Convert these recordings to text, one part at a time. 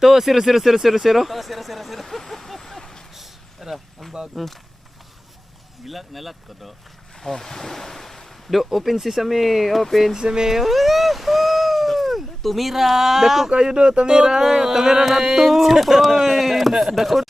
To, 00000. Tara, ang bago. Mm. Gilak, nalat ko to. Do, open sesame, open sesame. Tumira! Dako kayo do, Tamira. Tamira na 2 points. Dako.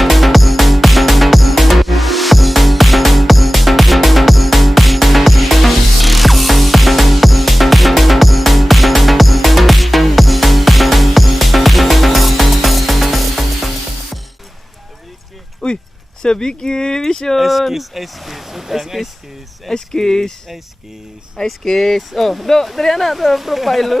Sa Vicky Vision. Ice kiss, ice kiss. Utang, Ice kiss. ice kiss. Ice kiss. Ice. Oh, do, dari na to profile.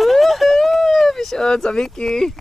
Vision sa Vicky.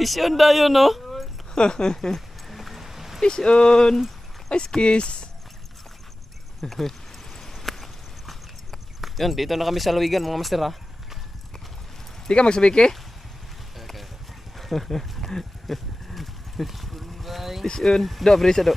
Vision dayo no. Vision. Ice kiss. Yun, dito na kami sa Luwigan mga master ha. Di ka magsabiki? Vision. Do, brisa do.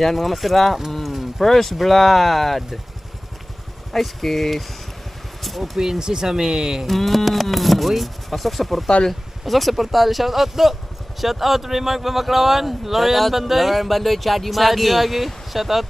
Yan mga master ha. Mm, first blood. Ice kiss. Open sesame. Mm. Uy. Pasok sa portal. Pasok sa portal. Shout out do. Shout out Remark Bamaklawan. Lorian Bandoy. Lauren Bandoy, Chadi Chadi Magi. Magi. Shout out.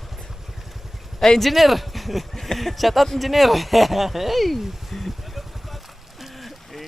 Ay, engineer. Shout out engineer. hey.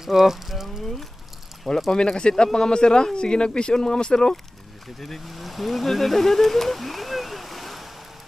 Oh. Wala pa may nakasit up mga master ha. Sige nag-fish on mga master oh.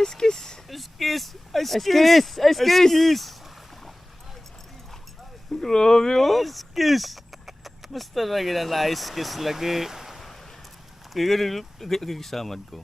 Ice kiss. Ice kiss. Ice Ice kiss. Ice kiss. kiss. Grabe oh. Ice kiss. Basta lagi na ice kiss lagi. Kaya kaya samad ko.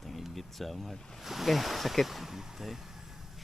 Tangigit samad. Okay, sakit. Tay.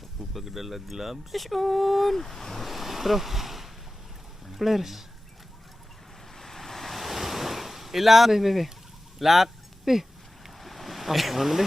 Ako pagdala gloves. Fish on. Bro. Players. Ilak. Be, be, be. Lak. Be. Ah, ano be?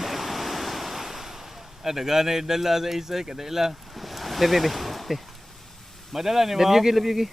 Ah, dagana yung dala sa isa. Kada ilang. Be, be, be. Be. Madala ni mo. Love you, gi, love you, gi.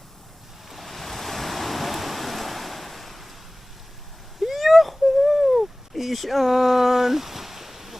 Yoo-hoo! Fish on.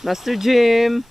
Master Jim.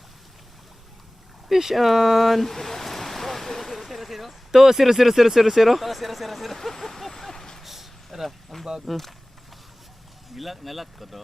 Fish on. To, zero, zero, zero, zero, zero. Tara, sira, sira, sira. Tara, ang bago. Mm. Gilak, nalat ko to.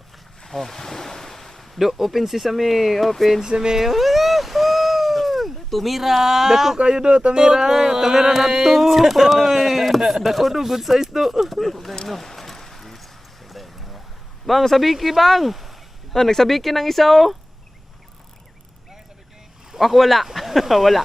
Do, open sesame, open sesame. Tumira! Dako kayo do, Tamira. Tamira na 2 points. Dako do, good size do. Bang, sabiki bang. Ah, nagsabiki ng isa oh. Ako wala. wala.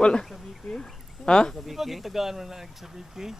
Wala. Ha? Ikaw gitagaan mo na sa Biki.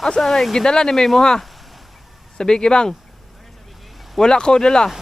Asa na gidala ni may mo ha? Sabiki bang. Wala ko dala.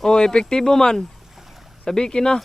Oh, epektibo man. Sabiki na.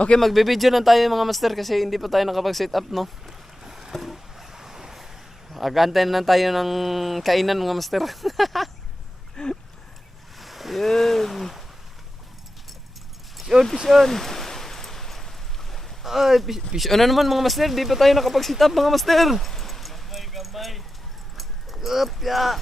Okay, magbibideo lang tayo mga master kasi hindi pa tayo nakapag-set up, no? Agantay na tayo ng kainan mga master. Yun. Fish on, fish on. Na naman mga master. Di pa tayo nakapag-set up mga master. Gamay, gamay. Up, ya.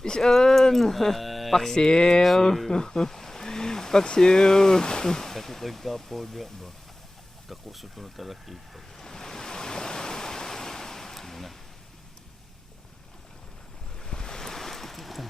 Fish on. Paksiw. Paksiw. Kasi pagkapo diya ba? Kakusot na talaga ito.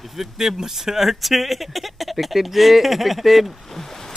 Effective, Master Archie. Effective, J. Effective.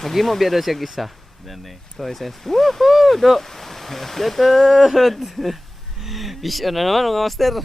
Lagi mo biya daw siya isa. Dan eh. Ito, isa. Woohoo! Do! Datot! Fish on na naman mga master.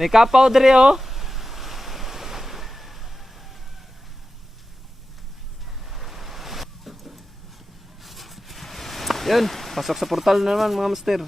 May kapaw dre oh. Yun, pasok sa portal na naman mga master.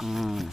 Hmm.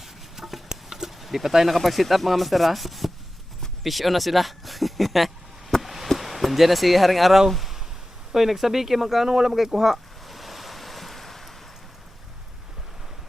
Di pa tayo nakapag-sit up mga master ha. Fish on na sila. Yan Andiyan na si Haring Araw. Hoy, nagsabi kay magkano wala magkuha.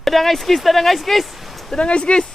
Tadang ice kiss, tadang ice kiss. Tadang ice kiss.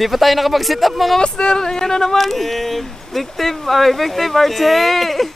Di pa tayo nakapag-sit up mga master. Ayan na naman. Victim, ay, victim Archie.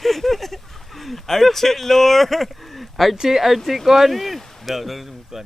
Archie lore! Archie, Archie Kwan. Daw, daw sa bukan.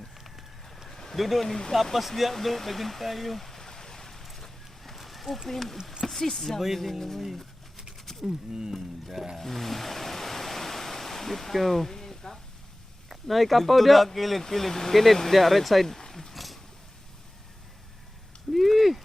Do, do, ni kapas dia, do, dagan tayo. Open. Sis. Labay din. Hmm, da. Let's go. Nay, kapaw dia. Kilid, kilid. Kilid dia, right side. Di.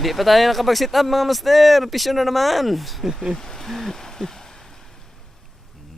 Di pa tayo nakapag-sit up mga master. Pisyo na naman.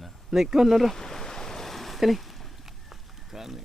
Na, Nay, ko na ra. Kani. kani.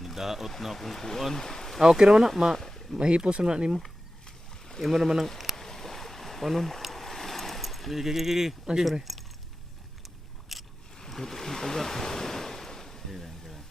Nadaot na akong kuan. Ah, okay naman na. Ma mahipos na nimo. Imo naman ng ano? Gigi, gigi, gigi. Ay, sorry. Tutok ng taga. Kailan, kailan.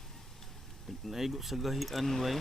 Naigo sa gahian, way.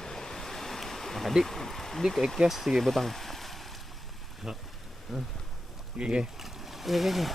Ah, di di ka ikyas sige butang. Gigi. Sige. Okay, okay.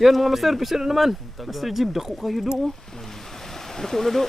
Yun mga master, pisyo na naman. Master Jim, dako kayo do. oh. Dako na do.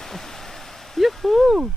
Yahoo!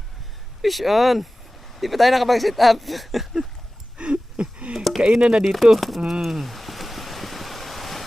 Fish on. Di pa tayo nakapag-sit up. Kainan na dito. Mm.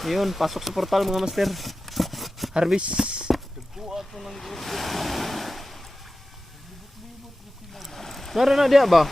Yun, pasok sa portal mga master. Harvest. Nara na dia ba?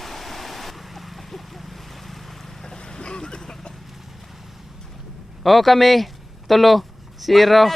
Oh kami. Tulo. Zero.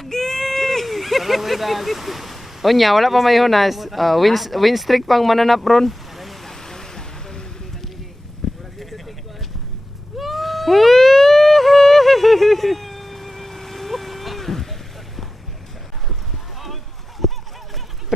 Onya, wala pa may hunas. Ah, win, win streak pang mananap ron.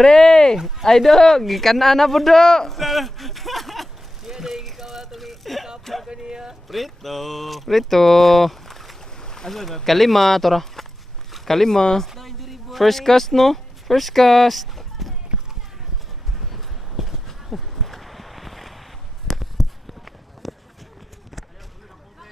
Pre, ay do, gikan na na po do. Prito. Rito. Asa na? Kalima, tora. Kalima. First cast, no? First cast.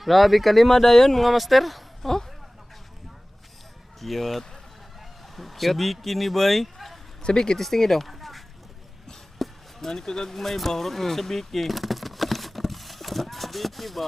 Grabe kalima dayon mga master. Oh, Cute. Cute. Subiki ni bay. Sabi kitistingi daw. Nani kagagmay ba? Hurot Mm. sa biki. Biki ba?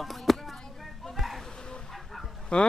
Ha?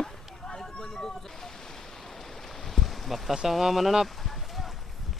Baktas ang nga mananap.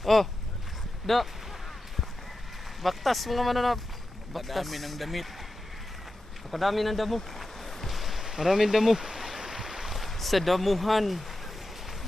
Oh. Do. Baktas mga mananap. Baktas. Kadami ng damit. Kadami ng damo. Maraming damo. Sa damuhan.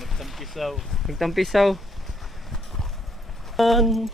Nagtampisaw. Nagtampisaw. An.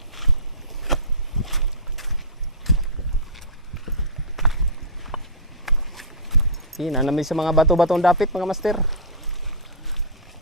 Hina namin sa mga bato-batong dapit mga master.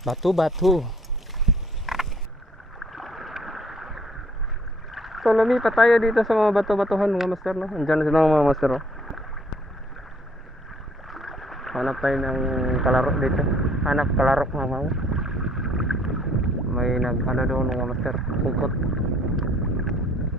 Bato-bato. So lami pa tayo dito sa mga bato-batuhan mga master no. Andiyan na sila mga master oh. Hanap tayo ng kalaro dito. Hanap kalaro mga mga. May nag ano doon mga master. Sungkot.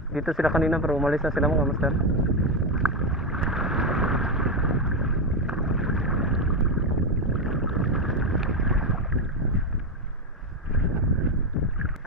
Dito sila kanina pero umalis na sila mga master.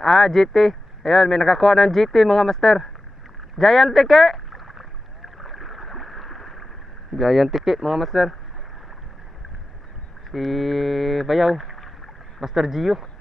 Ah, GT. Ayun, may nakakuha ng GT mga master. Giant tiki. Giant tiki mga master. Si Bayaw. Master Gio.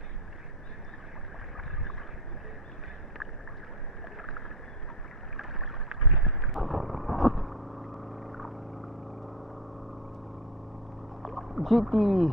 GT.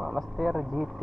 Mga master, GT.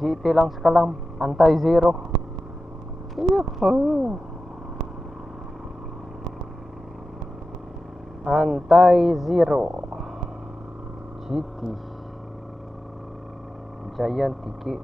GT lang sa kalam. Anti-zero. Anti-zero. GT. Giant tiki.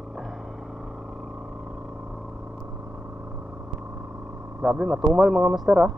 Grabe, matumal mga master ah.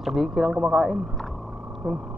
Sa biki lang kumakain. Yun.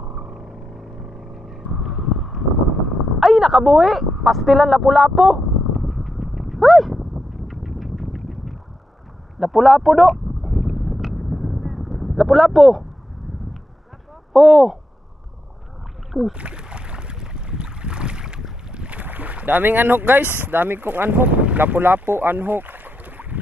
Ay, nakabuhi! Pastilan lapu-lapo! Ay! Lapu-lapo do! Lapu-lapo! Oh! Pus. Daming unhook guys. Daming kong unhook. Lapu-lapu unhook.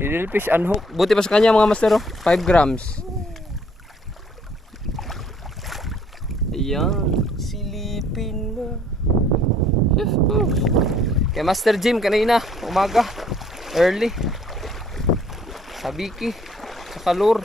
Little fish unhook. Buti pa sa kanya mga master oh. 5 grams. Ayan. Silipin mo. Kay Master Jim kanina. Umaga. Early. Sabiki. Sa kalur.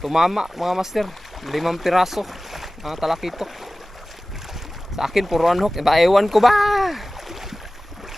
Tumama mga master. Limang piraso. Mga talakitok. Sa akin puro unhook. Iba ewan ko ba?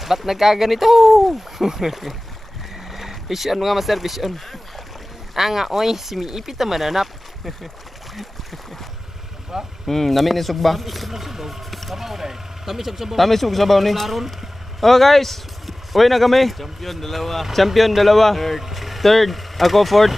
Ba't nagkaganito? fish on mga master. Fish on. Ah nga oy. Si Miipit na mananap. Hmm, nami ni sugba. Kami sab Tami sug sabaw ni. Laron. Oh guys. Uwi na kami. Champion dalawa. Champion dalawa. Third. Third, ako fourth.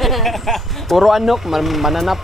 Puro anok, man- mananap.